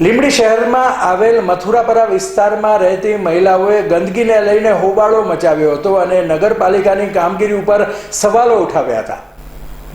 લીંબડી શહેરમાં આવેલ મથુરાપરા વિસ્તારમાં રહેતી મહિલાઓએ ગંદકીને લઈને હોબાળો મચાવ્યો હતો અને નગરપાલિકાની કામગીરી ઉપર સવાલો ઉઠાવ્યા હતા.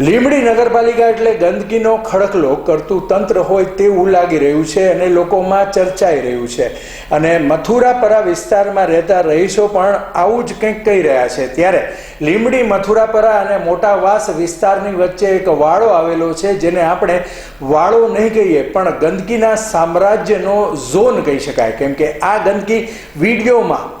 લીંબડી નગરપાલિકા એટલે ગંદકીનો ખડકલો, કરતું તંત્ર હોય તેવું લાગી રહ્યું છે અને લોકોમાં ચર્ચાઈ રહ્યું છે. અને મથુરાપરા વિસ્તારમાં રહેતા રહીશો પણ આવું જ કંઈક કહી રહ્યા છે. ત્યારે લીંબડી, મથુરાપરા અને મોટા વાસ વિસ્તારની વચ્ચે એક વાળો આવેલો છે, જેને આપણે વાળો નહીં કહીએ, પણ ગંદકીના સામ્રાજ્યનો ઝોન કહી શકાય. કેમ કે આ ગંદકી વિડીયોમાં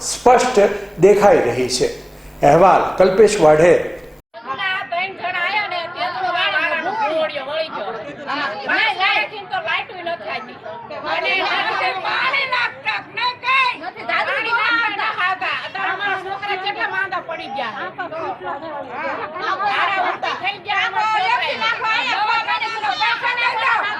સ્પષ્ટ દેખાઈ રહી છે. અહેવાલ કલ્પેશ વાઢેર. વાળાનો વળી ગયો. હા, ભાઈ તો લાઈટું નથી આવતી. અને પાણી નાખતા, ને કાંઈ. પાણી નાખતા ના ખાતા. છોકરા કેટલા માંદા પડી ગયા.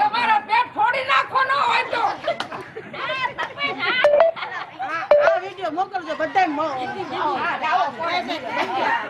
તમારો પેટ ફોડી નાખવાનો હોય તો. આ વિડિયો મોકલજો.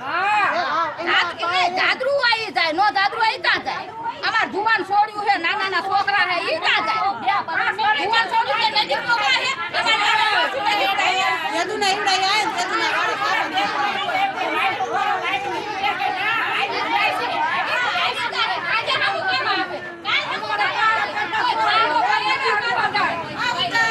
હા. જાદુ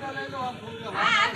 刚才这网红在